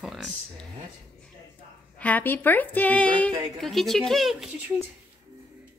Hold on. Set. Happy birthday! Happy birthday. Go get your it. Go cake. get your treat.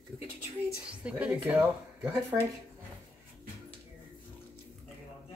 Go get your treat. like, there you go. Go ahead, Frank.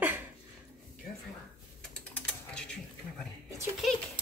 Go ahead, Frank. Get your treat. Come here, buddy. Get your cake.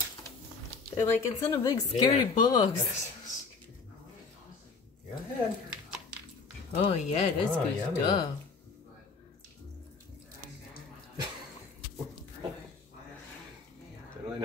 They're like, it's in a big scary Yeah. box. Go ahead. Oh yeah, is Oh, good yummy. stuff.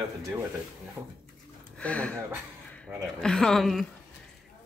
Don't know what to do with it. You know? My Whatever. Um,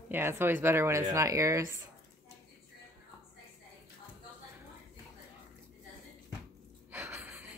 yeah, it's always better when it's Yeah. not yours.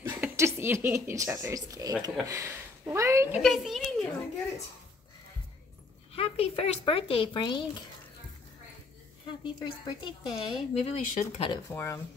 Just eating each other's cake. Why are you guys eating Let me it? get it. Happy first birthday, Frank. Happy first birthday, Faye. Maybe we should cut it for him.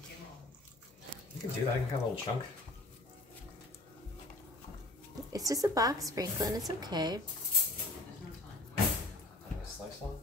You can do that. I can cut a little chunk. It's just a box, Franklin. It's okay. Slice one.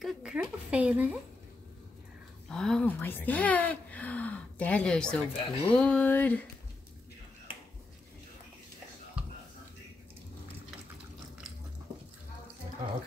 Good girl, Faelyn. Oh, what's that? That looks so good.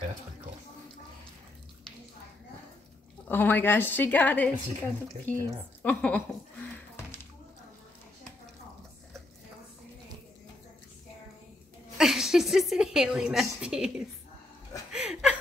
Okay. That's pretty cool. Oh my gosh, she got it. She You got the got it, piece. yeah. Oh. She's just inhaling that piece.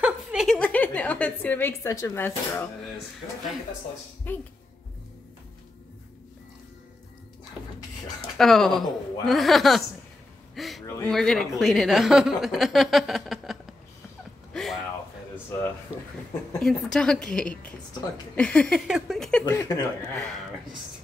Oh, Faelyn. Oh, it's going to make such a mess, girl. That is. Go ahead, Frank. Get that slice. Frank. God. Oh. wow. Oh. That's really We're going to clean it up. Is. Uh, it's dog cake. it's stuck. Look at Look, that. like, ah, just-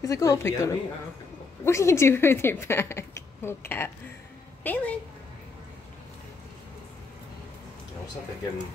He's like, oh, I'll pick them up. What do you do with your back? Little cat. Faelyn. Know, something getting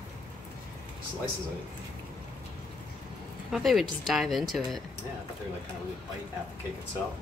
slices of it. I thought they would just dive into it. Yeah, I thought they were like kind of really bite out the cake itself.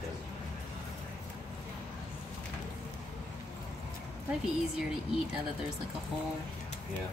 Might be easier to eat now that there's like a hole. yeah.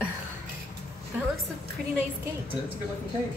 That looks a pretty nice cake. It's a, it's a good looking cake.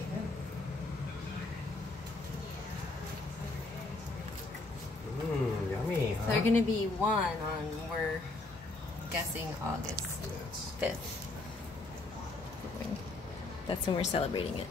Yeah. Mmm, yummy. Huh? They're gonna be one on we're guessing August Yes. fifth. That's when we're celebrating it.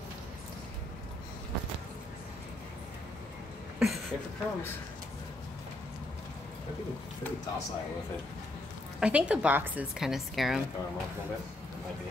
Good for crumbs. They're being pretty docile with it. I think the boxes kind of scare them. Throw them off a little bit. Might be.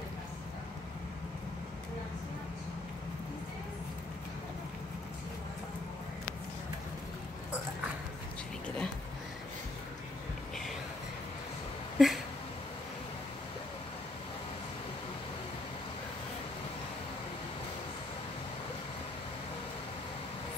Trying to get a.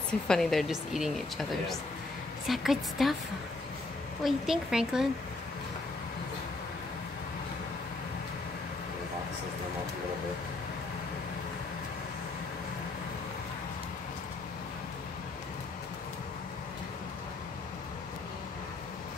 so funny, they're just eating each other's. Yeah. Is that good stuff? What do you think, Franklin boxes them off a little bit.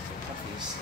Some puppies.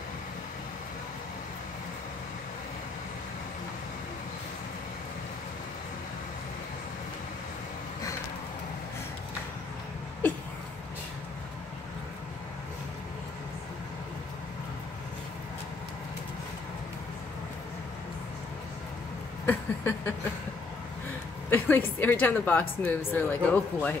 They're like every time the box moves, they're like, "Oh boy."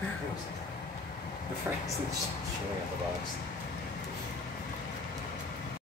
The Frank's just chewing at the box.